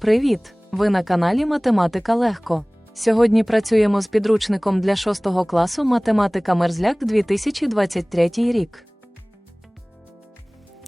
Привіт! Ви на каналі Математика Легко. Сьогодні працюємо з підручником для 6 класу Математика Мерзляк 2023 рік.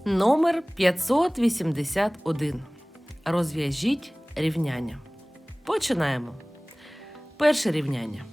Номер 581. Розв'яжіть рівняння. Починаємо. Перше рівняння.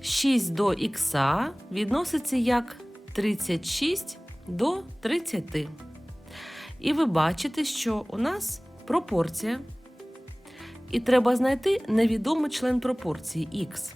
6 до х відноситься як 36 до 30. І ви бачите, що у нас пропорція. І треба знайти невідомий член пропорції х.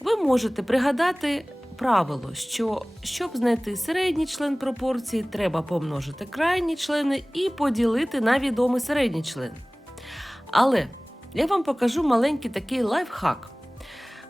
Ви можете пригадати правило, що щоб знайти середній член пропорції, треба помножити крайні члени і поділити на відомий середній член. Але я вам покажу маленький такий лайфхак.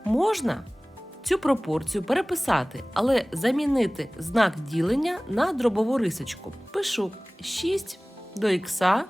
Можна цю пропорцію переписати, але замінити знак ділення на дробову рисочку. Пишу 6 до х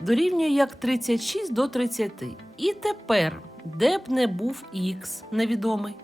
дорівнює як 36 до 30. І тепер, де б не був х невідомий.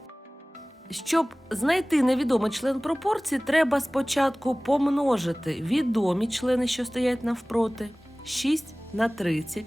Щоб знайти невідомий член пропорції, треба спочатку помножити відомі члени, що стоять навпроти, 6 на 30,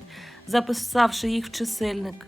записавши їх в чисельник,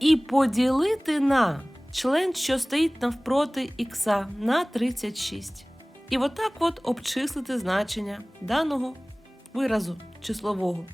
і поділити на член, що стоїть навпроти х на 36. І отак от обчислити значення даного виразу числового.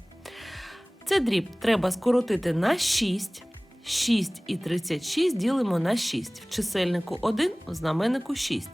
Це дріб треба скоротити на 6. 6 і 36 ділимо на 6. В чисельнику 1, в знаменнику 6.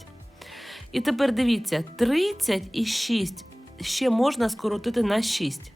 І тепер дивіться, 30 і 6 ще можна скоротити на 6.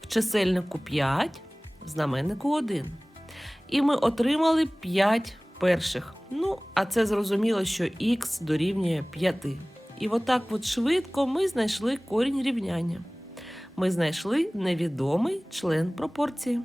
В чисельнику 5, в знаменнику 1. І ми отримали 5 перших. Ну, а це зрозуміло, що х дорівнює 5. І отак от швидко ми знайшли корінь рівняння. Ми знайшли невідомий член пропорції.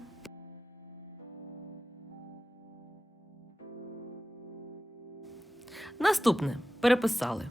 Наступне переписали.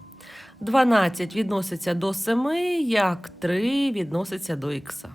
12 відноситься до 7, як 3 відноситься до х.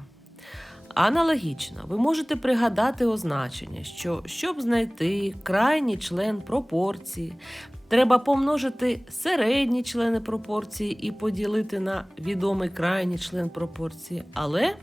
Аналогічно, ви можете пригадати означення, що щоб знайти крайній член пропорції, треба помножити середні члени пропорції і поділити на відомий крайній член пропорції. Але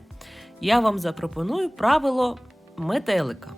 я вам запропоную правило метелика.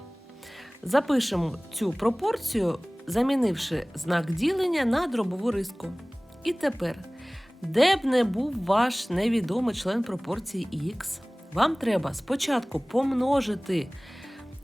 Запишемо цю пропорцію, замінивши знак ділення на дробову риску. І тепер, де б не був ваш невідомий член пропорції х, вам треба спочатку помножити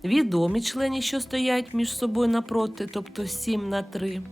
відомі члени, що стоять між собою напроти, тобто 7 на 3,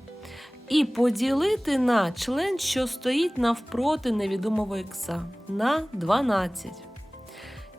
і поділити на член, що стоїть навпроти невідомого х на 12.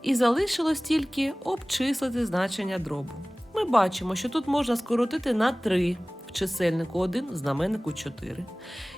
І залишилось тільки обчислити значення дробу. Ми бачимо, що тут можна скоротити на 3 в чисельнику 1, в знаменнику 4.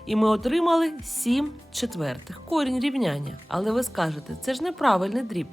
І ми отримали 7 четвертих. Корінь рівняння. Але ви скажете, це ж неправильний дріб.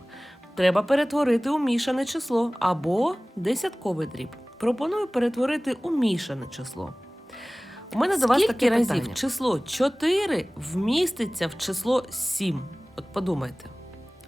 Треба перетворити у мішане число або десятковий дріб. Пропоную перетворити у мішане число. У мене до вас таке разів питання. Число 4 вміститься в число 7. От подумайте.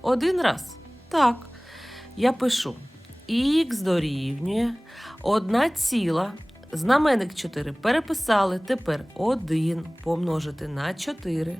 Один раз. Так. Я пишу х дорівнює 1 ціла. Знаменник 4 переписали. Тепер 1 помножити на 4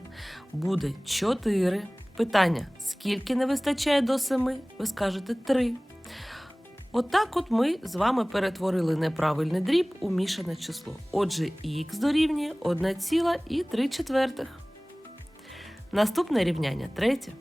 буде 4. Питання: скільки не вистачає до 7? Ви скажете 3. Отак от ми з вами перетворили неправильний дріб у мішане число. Отже, х дорівнює 1 ціла і 3 четвертих. Наступне рівняння третє.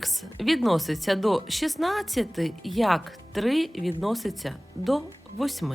Х відноситься до 16, як 3 відноситься до 8.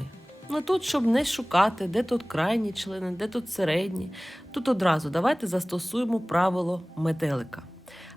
Ну тут, щоб не шукати, де тут крайні члени, де тут середні. Тут одразу давайте застосуємо правило метелика.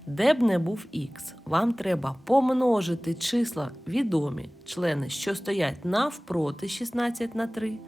Де б не був х, вам треба помножити числа відомі члени, що стоять навпроти 16 на 3,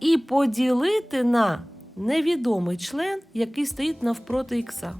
і поділити на невідомий член, який стоїть навпроти х.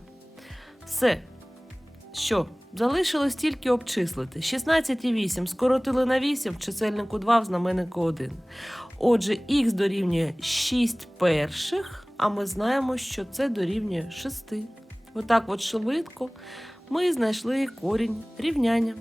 Все. Що? Залишилось тільки обчислити. 16 і 8 скоротили на 8 в чисельнику 2 в знаменнику 1. Отже, х дорівнює 6 перших, а ми знаємо, що це дорівнює 6. Отак от швидко ми знайшли корінь рівняння.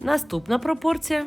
Наступна пропорція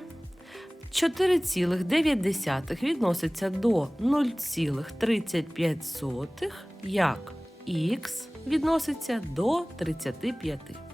4,9 відноситься до 0,35, як х відноситься до 35.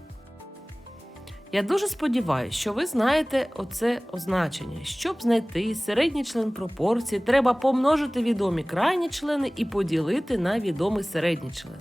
Я дуже сподіваюся, що ви знаєте оце означення. Щоб знайти середній член пропорції, треба помножити відомі крайні члени і поділити на відомий середній член.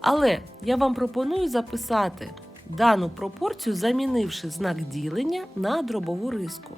Але я вам пропоную записати дану пропорцію, замінивши знак ділення на дробову риску.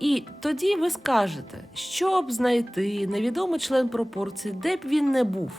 І тоді ви скажете, щоб знайти невідомий член пропорції, де б він не був.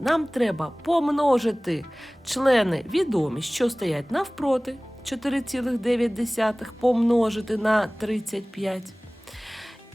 Нам треба помножити члени відомі, що стоять навпроти 4,9 помножити на 35.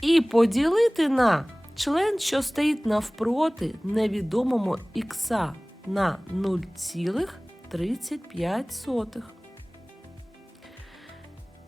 І поділити на член, що стоїть навпроти невідомому х на 0,35.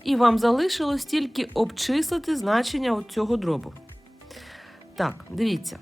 І вам залишилось тільки обчислити значення цього дробу. Так, дивіться.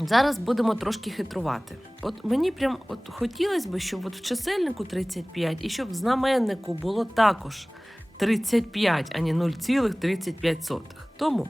Зараз будемо трошки хитрувати. От мені прям от хотілося б, щоб от в чисельнику 35 і щоб в знаменнику було також 35, а не 0,35. Тому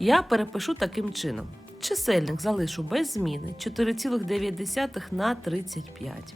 я перепишу таким чином. Чисельник залишу без зміни 4,9 на 35.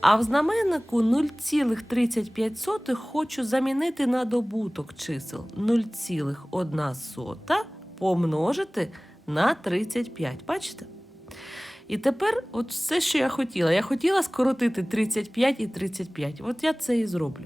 А в знаменнику 0,35 хочу замінити на добуток чисел 0,1 помножити на 35. Бачите? І тепер, от все, що я хотіла. Я хотіла скоротити 35 і 35. От я це і зроблю.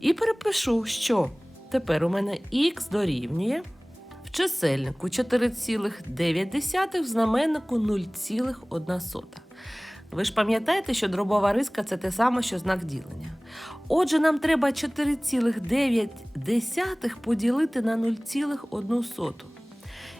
І перепишу, що тепер у мене х дорівнює в чисельнику 4,9, в знаменнику 0,1. Ви ж пам'ятаєте, що дробова риска це те саме, що знак ділення. Отже, нам треба 4,9 поділити на 0,1.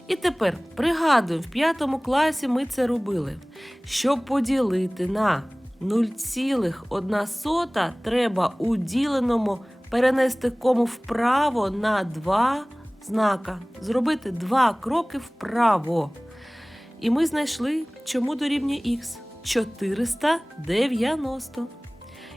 І тепер пригадуємо, в п'ятому класі ми це робили. Щоб поділити на 0,1 треба у діленому перенести кому вправо на два знака. Зробити два кроки вправо. І ми знайшли, чому дорівнює х 490.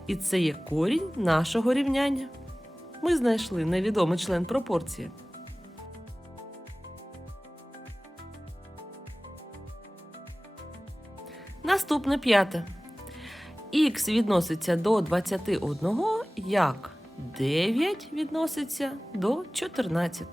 І це є корінь нашого рівняння. Ми знайшли невідомий член пропорції. Наступне п'яте. Х відноситься до 21, як 9 відноситься до 14.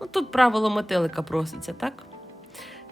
Ну, тут правило метелика проситься, так?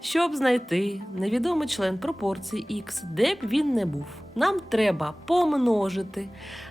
Щоб знайти невідомий член пропорції х, де б він не був, нам треба помножити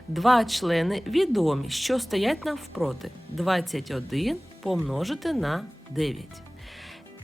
два члени відомі, що стоять навпроти. 21 помножити на 9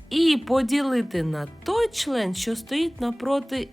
і поділити на той член, що стоїть напроти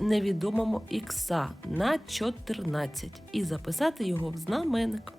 невідомому х на 14, і записати його в знаменник.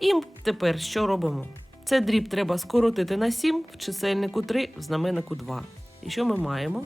І тепер що робимо? Це дріб треба скоротити на 7 в чисельнику 3, в знаменнику 2. І що ми маємо?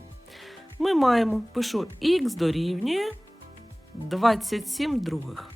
Ми маємо, пишу х дорівнює 27 других.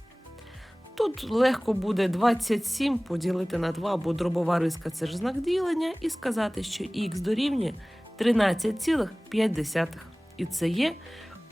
Тут легко буде 27 поділити на 2, бо дробова риска це ж знак ділення, і сказати, що х дорівнює 13,5. І це є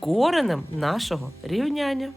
коренем нашого рівняння.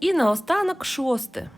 І наостанок шосте.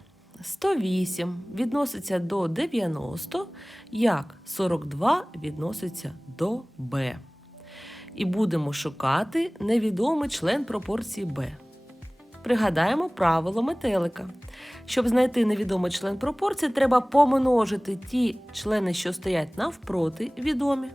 108 відноситься до 90, як 42 відноситься до b і будемо шукати невідомий член пропорції b. Пригадаємо правило метелика. Щоб знайти невідомий член пропорції, треба помножити ті члени, що стоять навпроти відомі,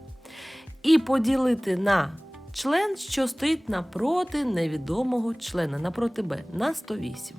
і поділити на член, що стоїть напроти невідомого члена, напроти b, на 108.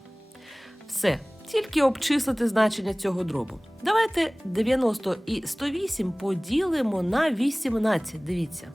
Все. Тільки обчислити значення цього дробу. Давайте 90 і 108 поділимо на 18. Дивіться.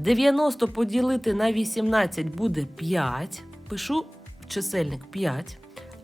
90 поділити на 18 буде 5. Пишу чисельник 5.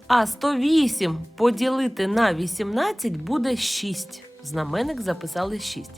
А 108 поділити на 18 буде 6. Знаменник записали 6.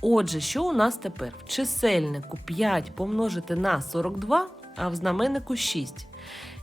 Отже, що у нас тепер? В чисельнику 5 помножити на 42, а в знаменнику 6.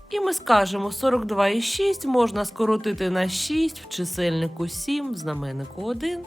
І ми скажемо 42 і 6 можна скоротити на 6 в чисельнику 7, в знаменнику 1.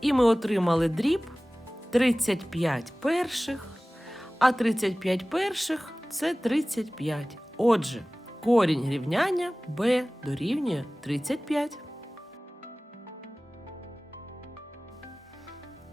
І ми отримали дріб 35 перших, а 35 перших це 35. Отже, корінь рівняння b дорівнює 35.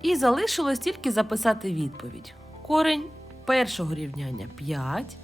І залишилось тільки записати відповідь. Корінь першого рівняння 5,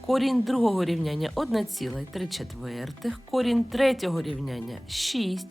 корінь другого рівняння 1,3, корінь третього рівняння 6,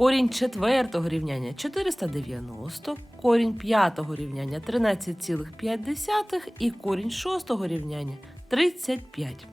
корінь четвертого рівняння 490, корінь п'ятого рівняння 13,5 і корінь шостого рівняння 35.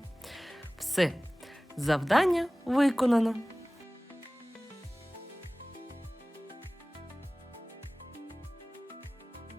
Все. Завдання виконано.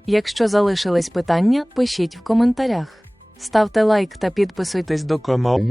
Якщо залишились питання, пишіть в коментарях. Ставте лайк та підписуйтесь до каналу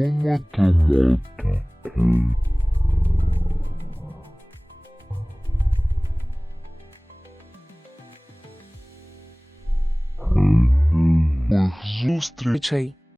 ilustre.